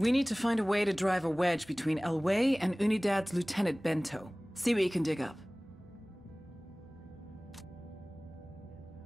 We need to find a way to drive a wedge between El Way and Unidad's Lieutenant Bento. See what you can dig up.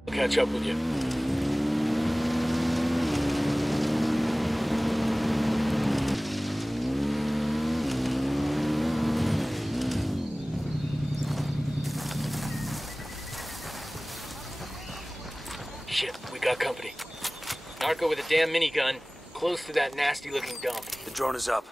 I'll catch up with you. Shit, we got company. Narco with a damn minigun, close to that nasty looking dump. The drone is up.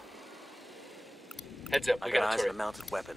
Heads up, I got eyes on a mounted weapon.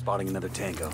Spotting another tango.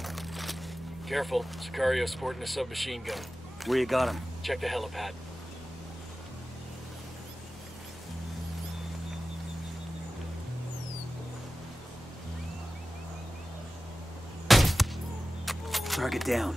Careful, Sicario sporting a submachine gun. Where you got him? Check the helipad. Target down.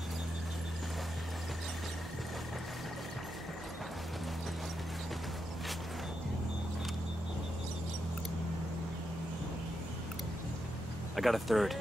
I got a third.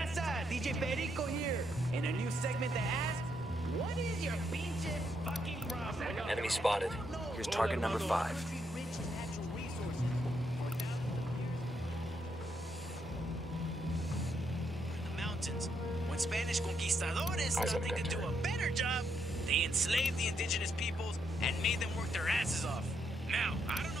Mountains. When Spanish conquistadores Eyes thought they could do a better job, they enslaved the indigenous peoples and made them work their asses off. Now, I don't know.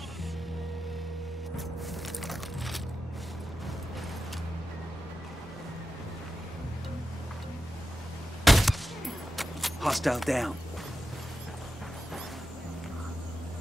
Hostile down.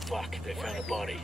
Fuck, they found a body.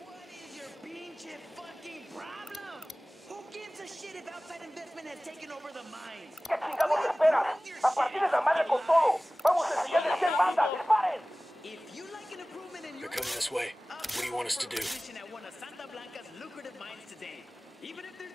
What is your pinche fucking problem? Who gives a shit if outside investment has taken over the mines? ¿Qué chingados esperan? A partir de la madre con todo. Vamos a enseñarles quién manda. ¡Disparen! If you like an improvement in your They're coming this way. What do you want us to do? position at one of Santa Blanca's lucrative mines today, even if there's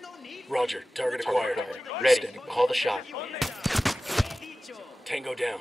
Roger, target acquired. Ready. Call the shot. Tango down.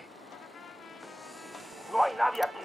No hay nadie aquí.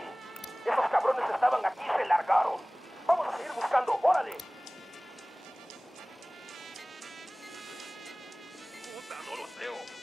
Esos cabrones estaban aquí y se largaron. Vamos a seguir buscando. ¡Órale! Puta, no.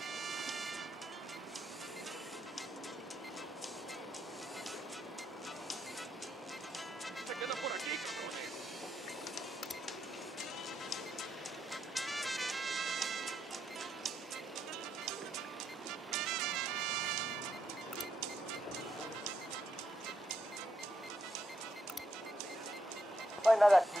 Hay nada aquí.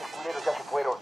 Los culeros ya se fueron.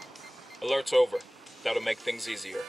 Alert's over. That'll make things easier.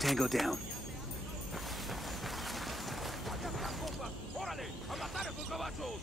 Tango down. ¡Órale! ¡A matar a esos gabachos!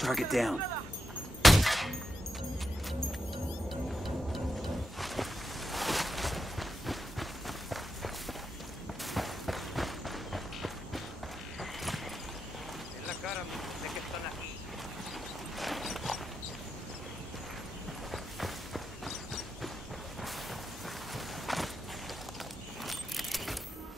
Target down.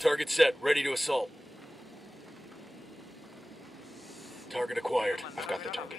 Target set, ready to assault. Target acquired. I've got the target.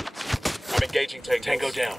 I'm engaging Tango. Tango down.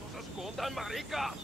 ¡No se escondan, marica!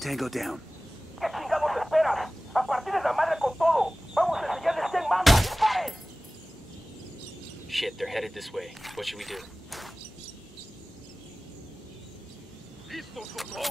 Tango down. Shit, they're headed this way. What should we do? ¿Listos o no?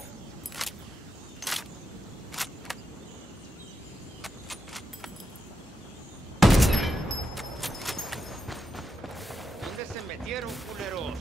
¿Dónde se metieron, culeros?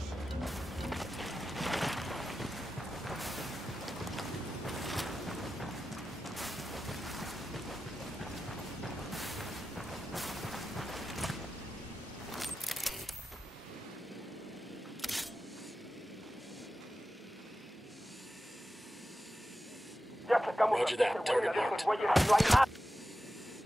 Ya sacamos Roger that. Target de marked. esos güeyes y no hay nada.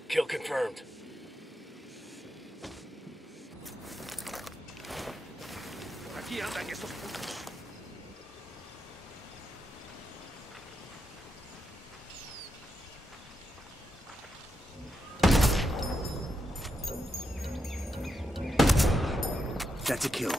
Kill confirmed. Aquí andan esos putos. That's a kill.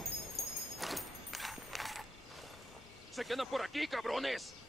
¡Se quedan por aquí, cabrones!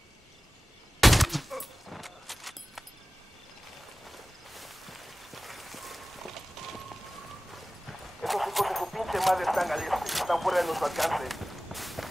De su pinche madre están al este. Están fuera de nuestro alcance.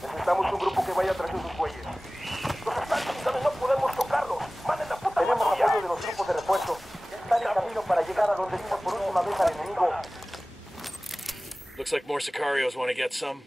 Necesitamos un grupo que vaya tras esos güeyes. Los están no podemos tocarlos. Manden la puta Tenemos apoyo de los grupos de refuerzo. Están en camino para llegar a donde vimos por última vez al enemigo. Looks like more Sicarios want to get some.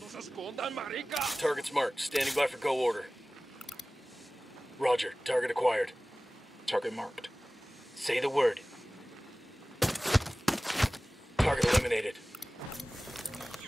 ¡No se escondan, marica! Target's marked. Standing by for go order. Roger. Target acquired. Target marked. Say the word. Target eliminated.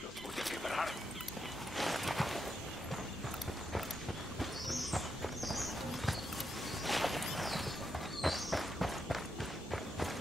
¡Los voy a quebrar!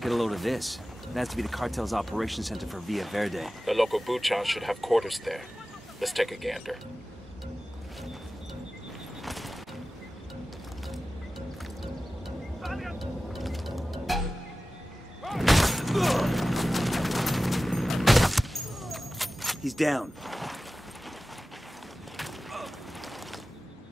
Get a load of this. That has to be the cartel's operations center for Villa Verde. The local buchon should have quarters there. Let's take a gander. He's down.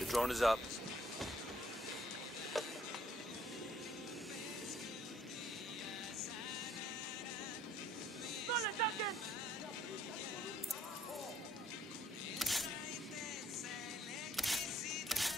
The drone is up.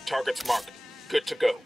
Target's marked. Good to go.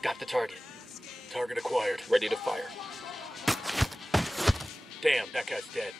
Got the target. Target acquired. Ready to fire. Damn, that guy's dead.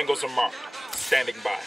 Tangos marked. Standing by.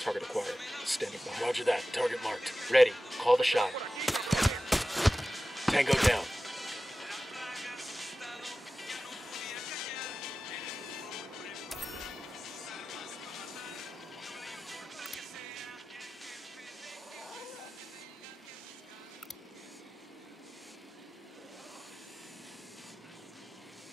Target acquired. Standing by. Roger that. Target marked. Ready. Call the shot. Tango down.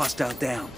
Hostile down.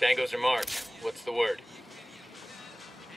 Tangos are marked. What's the word?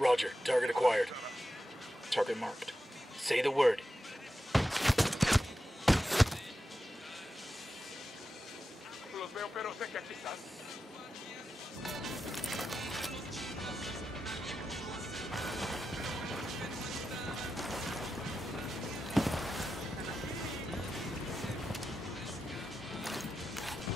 Roger. Target acquired. Target marked. Say the word.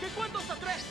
Que aquí están. ¡Órale, cuento hasta tres?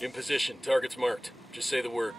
In position. Target's marked. Just say the word.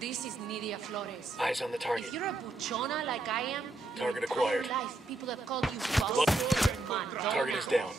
This is Nidia Flores. Eyes on the target. If you're a buchona like I am, Target acquired. life people have called you Buster and Mandona. Target is down.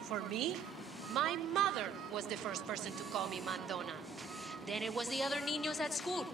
For me, my mother was the first person to call me Mandona. Then it was the other niños at school.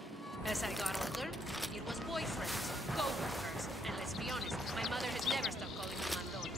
As I got older, it was boyfriends, co-workers, and let's be honest, my mother has never stopped calling me Mandona.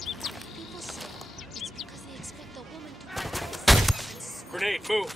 People say it's because they expect a woman to be nice and sweet. Grenade, move.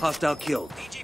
Hostile sea,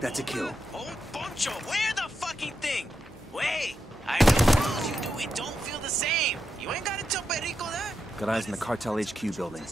That's a kill. o un poncho. Wear the fucking thing. Wait, I know rules you do it don't feel the same. You ain't gotta tell Perico that. Got eyes in the cartel HQ building.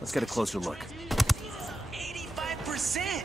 Let's get a closer look. 85%.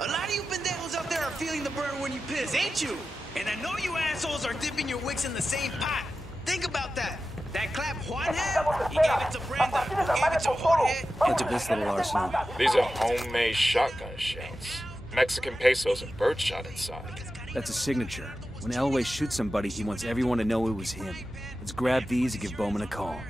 A lot of you pendejos out there are feeling the burn when you piss, ain't you? And I know you assholes are dipping your wicks in the same pot. Think about that. That clap Juan had, he gave it to Brenda, who gave it to Jorge. Look at this little arsenal. These are homemade shotgun shells. Mexican pesos and birdshot inside. That's a signature. When El Way shoots somebody, he wants everyone to know it was him. Let's grab these and give Bowman a call.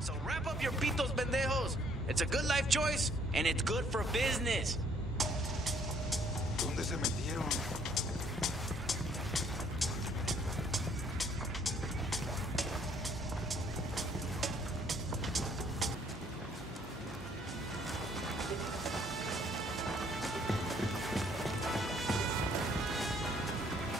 So wrap up your pitos, pendejos. It's a good life choice, and it's good for business. ¿Dónde se metieron?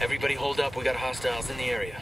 Everybody hold up, we got hostiles in the area.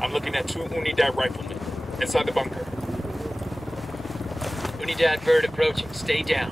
I'm looking at two Uni rifles inside the bunker. Unidad bird approaching, stay down.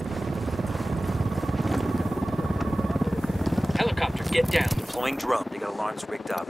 Helicopter, get down. Deploying drone. They got alarms rigged up.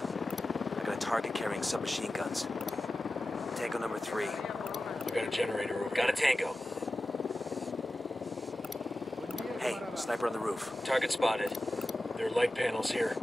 I got a target carrying submachine guns. Tango number three. We got a generator over. Got a tango. Hey, sniper on the roof. Target spotted. There are light panels here.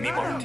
No hemos...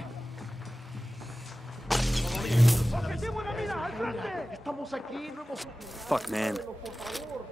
Fuck, man. Por favor.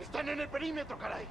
Están en el perímetro, caray.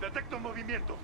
Detecto movimiento.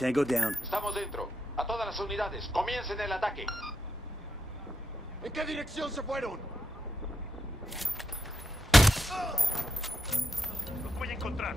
Tango down. Estamos dentro. A todas las unidades, comiencen el ataque. ¿En qué dirección se fueron? Los voy a encontrar.